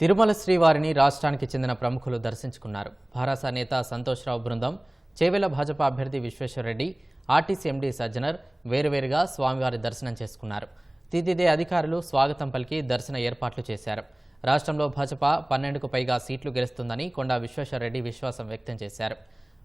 తిరుమల శ్రీవారిని రాష్ట్రానికి చెందిన ప్రముఖులు దర్శించుకున్నారు. భారాస నేత సంతోష్రావు బృందం చేవెల భాజపా అభ్యర్థి విశ్వేశ్వరరెడ్డి ఆర్టీసీ ఎండీ సజ్జనర్ వేరువేరుగా స్వామివారి దర్శనం చేసుకున్నారు. తిదిదే అధికారులు స్వాగతం పలికి దర్శన ఏర్పాట్లు చేశారు. రాష్ట్రంలో భాజపా పన్నెండుకు పైగా సీట్లు గెలుస్తుందని కొండా విశ్వేశ్వరరెడ్డి విశ్వాసం వ్యక్తం చేశారు.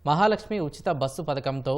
మహాలక్ష్మి ఉచిత బస్సు పథకంతో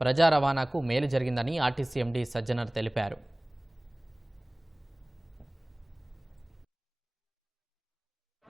ప్రజా రవాణాకు మేలు జరిగిందని ఆర్టీసీ ఎండీ సజ్జనర్ తెలిపారు.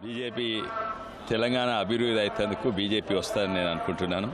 బీజేపీ తెలంగాణ అభివృద్ధి అవుతందుకు బీజేపీ వస్తుందని నేను అనుకుంటున్నాను.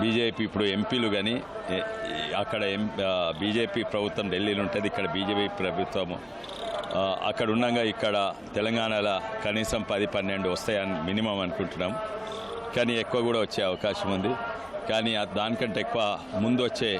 బీజేపీ ఇప్పుడు ఎంపీలు కానీ అక్కడ ఎం బీజేపీ ప్రభుత్వం ఢిల్లీలో ఉంటుంది ఇక్కడ బీజేపీ ప్రభుత్వం అక్కడ ఉండగా ఇక్కడ తెలంగాణలో కనీసం పది పన్నెండు వస్తాయని మినిమం అనుకుంటున్నాం. కానీ ఎక్కువ కూడా వచ్చే అవకాశం ఉంది. కానీ దానికంటే ఎక్కువ ముందు వచ్చే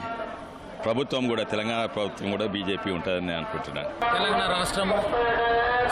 ప్రభుత్వం కూడా తెలంగాణ ప్రభుత్వం కూడా బీజేపీ ఉంటుందని నేను అనుకుంటున్నాను. తెలంగాణ రాష్ట్రం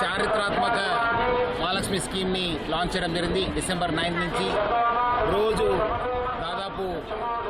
చారిత్రాత్మక మహాలక్ష్మి స్కీమ్ని లాంచ్ చేయడం జరిగింది. డిసెంబర్ నైన్త్ నుంచి రోజు దాదాపు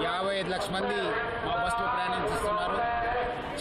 యాభై ఐదు లక్షల మంది మా బస్సులో ప్రయాణిస్తున్నారు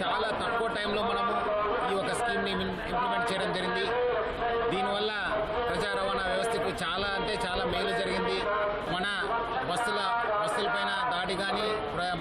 చాలా తక్కువ టైంలో మనము ఈ ఒక స్కీమ్ని ఇంప్లిమెంట్ చేయడం జరిగింది. దీనివల్ల ప్రజా రవాణా వ్యవస్థకు చాలా అంటే చాలా మేలు జరిగింది. మన బస్సుల బస్సులపైన దాడి కానీ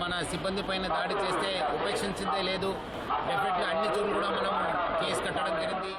మన సిబ్బంది పైన దాడి చేస్తే ఉపేక్షించిందే లేదు. డెఫినెట్గా అన్ని చోట్ల కూడా మనం కేసు కట్టడం జరిగింది.